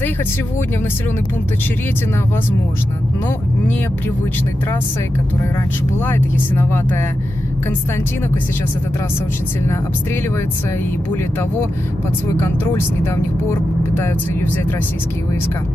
Заехать сегодня в населенный пункт Очеретина возможно, но не привычной трассой, которая раньше была. Это Ясиноватая Константиновка. Сейчас эта трасса очень сильно обстреливается. И более того, под свой контроль с недавних пор пытаются ее взять российские войска.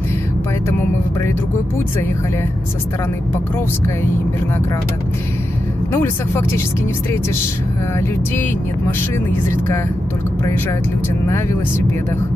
Поэтому мы выбрали другой путь. Заехали со стороны Покровска и Мирнограда. На улицах фактически не встретишь э, людей, нет машин, изредка только проезжают люди на велосипедах.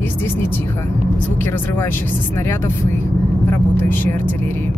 И здесь не тихо. Звуки разрывающихся снарядов и работающей артиллерии.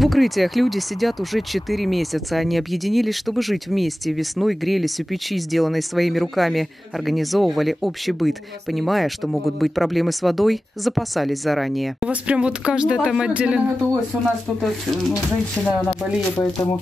В укрытиях люди сидят уже 4 месяца. Они объединились, чтобы жить вместе. Весной грелись у печи, сделанной своими руками. Организовывали общий быт. Понимая, что могут быть проблемы с водой, запасались заранее. У вас прям вот каждая ну, там отделена? У нас тут ну, женщина, она болеет, поэтому...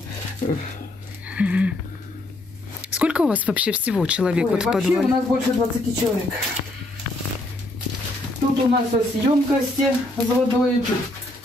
Сколько у вас вообще всего человек Ой, вот в вообще подвале? у нас больше 20 человек. Тут у нас емкости з водою, тут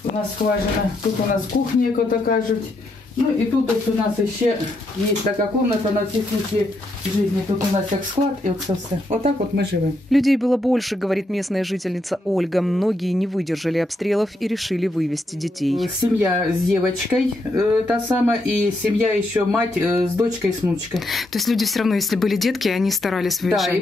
у нас скважина, тут у нас кухня, ото кажуть. Ну і тут ось у нас ще є така кімната на всі случаї життя. Тут у нас як склад, і оце все. Отак от ми живемо. Людей было больше, говорит местная жительница Ольга. Многие не выдержали обстрелов и решили вывести детей. Семья с девочкой э, та самая, и семья еще мать э, с дочкой, с внучкой. То есть люди все равно, если были детки, они старались Да, и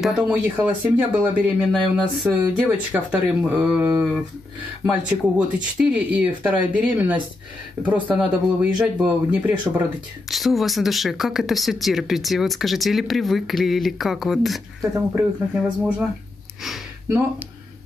потом уехала семья, была беременная у нас э, девочка, вторым э, мальчику год и четыре, и вторая беременность. Просто надо было выезжать, было в Днепре, чтобы родить. Что у вас на душе? Как это все терпите? Вот скажите, или привыкли, или как вот? К этому привыкнуть невозможно. Но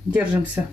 держимся.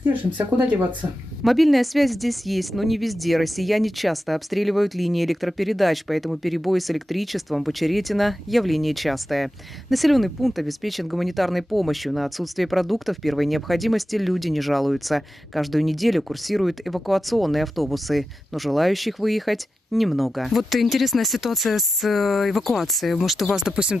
Держимся. Куда деваться? Мобильная связь здесь есть, но не везде. Россияне часто обстреливают линии электропередач, поэтому перебои с электричеством в Очеретино – явление частое. Населенный пункт обеспечен гуманитарной помощью. На отсутствие продуктов первой необходимости люди не жалуются. Каждую неделю курсируют эвакуационные автобусы, но желающих выехать немного. Вот интересная ситуация с э, эвакуацией. Может, у вас, допустим,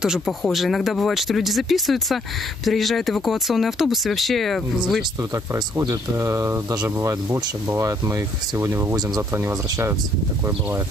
тоже похоже. Иногда бывает, что люди записываются, приезжает эвакуационный автобус, и вообще... Ну, Зачастую так происходит. Э, Даже бывает больше. Бывает, мы их сегодня вывозим, завтра не возвращаются. Такое бывает.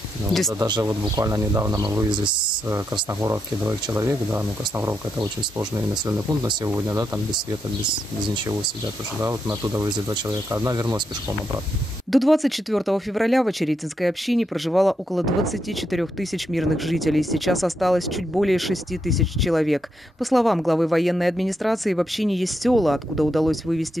Ну, вот, Здесь- а даже вот буквально недавно мы вывезли с э, Красногоровки двоих человек, да, ну Красногоровка это очень сложный населенный пункт на сегодня, да, там без света, без, без ничего сидят уже, да, вот мы оттуда вывезли два человека, одна вернулась пешком обратно. До 24 февраля в Очеретинской общине проживало около 24 тысяч мирных жителей. Сейчас осталось чуть более 6 тысяч человек. По словам главы военной администрации, в общине есть села, откуда удалось вывести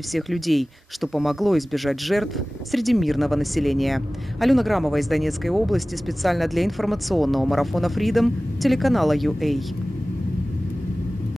всех людей, что помогло избежать жертв среди мирного населения. Алена Грамова из Донецкой области специально для информационного марафона Freedom телеканала UA.